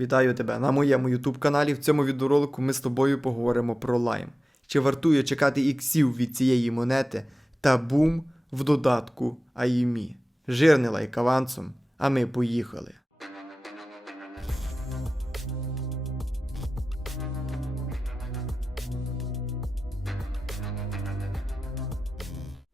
Вітаю тебе на моєму YouTube каналі. В цьому відеоролику ми з тобою поговоримо про лайм. Чи вартує чекати іксів від цієї монети та бум в додатку AIMI? Жирний лайк авансом, а ми поїхали.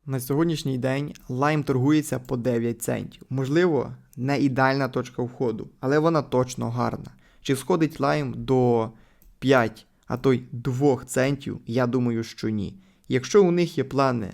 На сьогоднішній день лайм торгується по 9 центів. Можливо, не ідеальна точка входу, але вона точно гарна. Чи сходить лайм до 5, а то й 2 центів, я думаю, що ні. Якщо у них є плани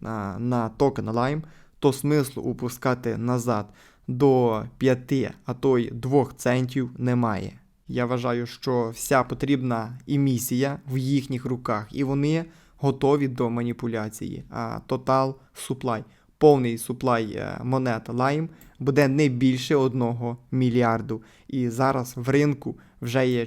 на, на токен лайм, то смислу упускати назад до 5, а то й 2 центів немає. Я вважаю, що вся потрібна емісія в їхніх руках, і вони готові до маніпуляції. А Total Supply, повний суплай е, монет Lime буде не більше 1 мільярду. І зараз в ринку вже є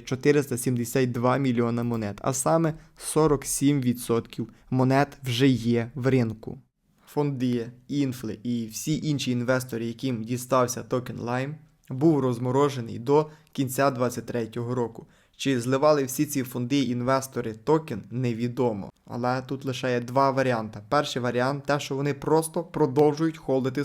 472 мільйона монет, а саме 47% монет вже є в ринку. Фонди, інфли і всі інші інвестори, яким дістався токен Lime, був розморожений до кінця 2023 року. Чи зливали всі ці фонди інвестори токен, невідомо. Але тут лише є два варіанти. Перший варіант те, що вони просто продовжують холдити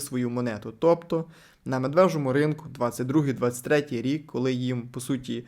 свою монету. Тобто на медвежому ринку 22-23 рік, коли їм по суті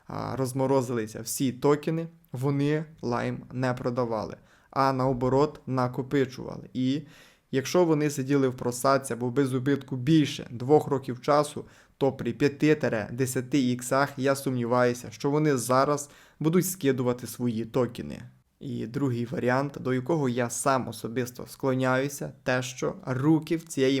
розморозилися всі токени, вони лайм не продавали, а наоборот накопичували. І якщо вони сиділи в просадці або без убитку більше двох років часу, то при 5-10 іксах я сумніваюся, що вони зараз будуть скидувати свої токени. І другий варіант, до якого я сам особисто склоняюся, те, що руки в цієї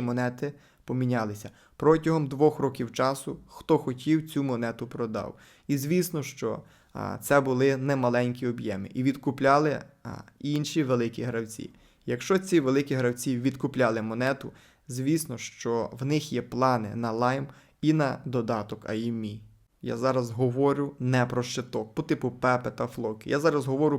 монети помінялися. Протягом двох років часу, хто хотів, цю монету продав. І звісно, що а, це були немаленькі об'єми, і відкупляли а, інші великі гравці. Якщо ці великі гравці відкупляли монету, звісно, що в них є плани на лайм і на додаток AIMI. Я зараз говорю не про щиток по типу Пепе та Флоки. Я зараз говорю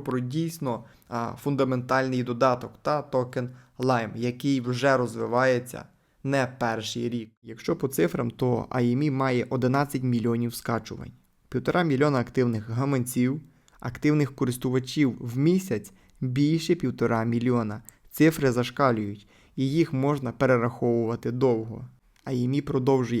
про дійсно а, фундаментальний додаток та токен Lime, який вже розвивається не перший рік. Якщо по цифрам, то AIMI має 11 мільйонів скачувань, 1,5 мільйона активних гаманців, активних користувачів в місяць більше 1,5 мільйона. Цифри зашкалюють, і їх можна перераховувати довго. AIMI продовжує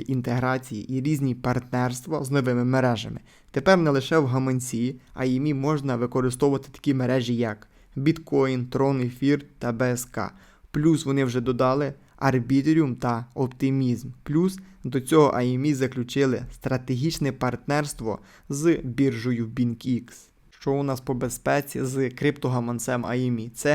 інтеграції і різні партнерства з новими мережами. Тепер не лише в гаманці AIMI можна використовувати такі мережі, як Bitcoin, Tron, Ефір та BSK. Плюс вони вже додали Arbitrum та Optimism. Плюс до цього AIMI заключили стратегічне партнерство з біржею BinkX. Що у нас по безпеці з криптогаманцем AIMI? Це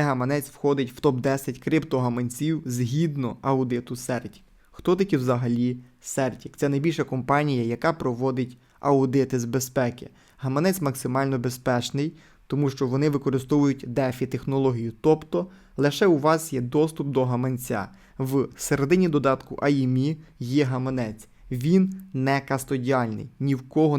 гаманець входить в топ-10 криптогаманців згідно аудиту CERTIC. Хто такі взагалі Certic? Це найбільша компанія, яка проводить аудити з безпеки. Гаманець максимально безпечний, тому що вони використовують DeFi технологію, тобто лише у вас є доступ до гаманця. В середині додатку AIMI є гаманець. Він не кастодіальний, ні в кого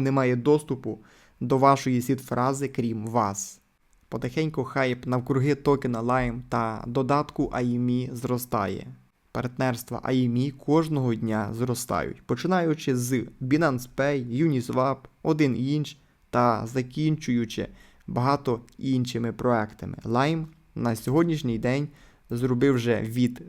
немає доступу до вашої сід-фрази, крім вас. Потихеньку хайп навкруги токена Lime та додатку AIMI зростає. Партнерства AIMI кожного дня зростають, починаючи з Binance Pay, Uniswap, 1inch та закінчуючи багато іншими проектами. Lime на сьогоднішній день зробив вже від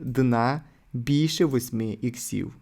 дна більше 8 іксів.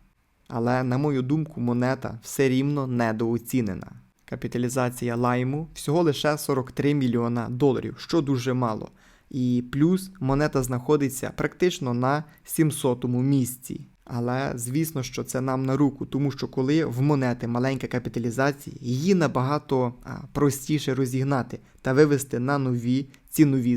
Але, на мою думку, монета все рівно недооцінена. Капіталізація лайму всього лише 43 мільйона доларів, що дуже мало. І плюс монета знаходиться практично на 700-му місці. Але звісно, що це нам на руку, тому що коли в монети маленька капіталізація, її набагато простіше розігнати та вивести на нові цінові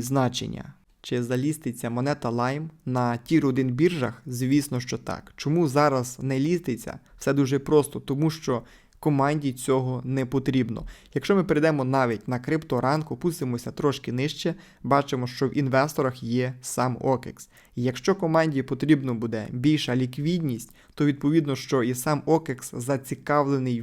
значення. Чи заліститься монета Lime на тір 1 біржах? Звісно, що так. Чому зараз не ліститься? Все дуже просто, тому що команді цього не потрібно. Якщо ми перейдемо навіть на крипторанку, пустимося трошки нижче, бачимо, що в інвесторах є сам OKEX. Якщо команді потрібно буде більша ліквідність, то відповідно, що і сам OKEX зацікавлений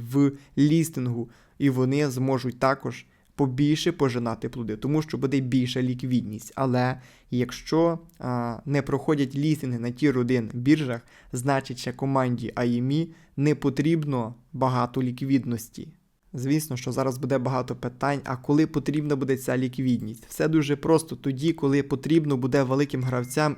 в лістингу, і вони зможуть також побільше пожинати плоди, тому що буде більша ліквідність. Але якщо а, не проходять лістинги на тір 1 біржах, значить ще команді AIMI не потрібно багато ліквідності. Звісно, що зараз буде багато питань, а коли потрібна буде ця ліквідність? Все дуже просто тоді, коли потрібно буде великим гравцям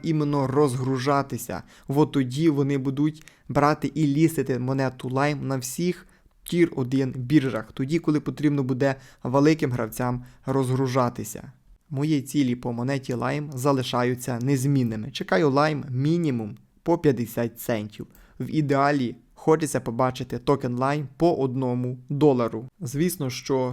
іменно розгружатися. От тоді вони будуть брати і лістити монету Lime на всіх тір 1 біржах, тоді, коли потрібно буде великим гравцям розгружатися. Мої цілі по монеті Lime залишаються незмінними. Чекаю Lime мінімум по 50 центів. В ідеалі хочеться побачити токен Lime по 1 долару. Звісно, що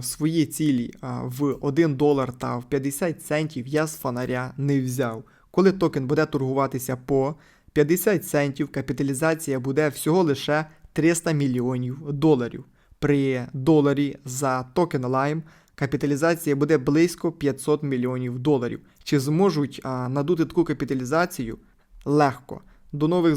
свої цілі в 1 долар та в 50 центів я з фонаря не взяв. Коли токен буде торгуватися по 50 центів, капіталізація буде всього лише 300 мільйонів доларів. При доларі за токен Lime капіталізація буде близько 500 мільйонів доларів. Чи зможуть а, надути таку капіталізацію? Легко. До нових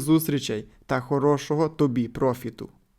зустрічей та хорошого тобі профіту.